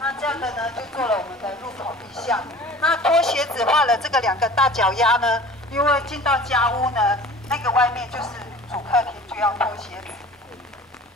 那这样的呢，就做了我们的入口壁像。那拖鞋子画了这个两个大脚丫呢，因为进到家屋呢，那个外面就是主客厅，就要拖鞋子。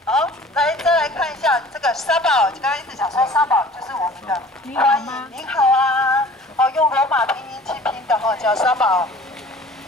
好，来再来看一下这个沙宝，刚刚一直讲说沙宝就是我们的欢迎，您好啊，哦，用罗马拼音去拼的哈，叫沙宝。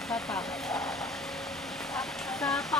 沙宝。沙宝。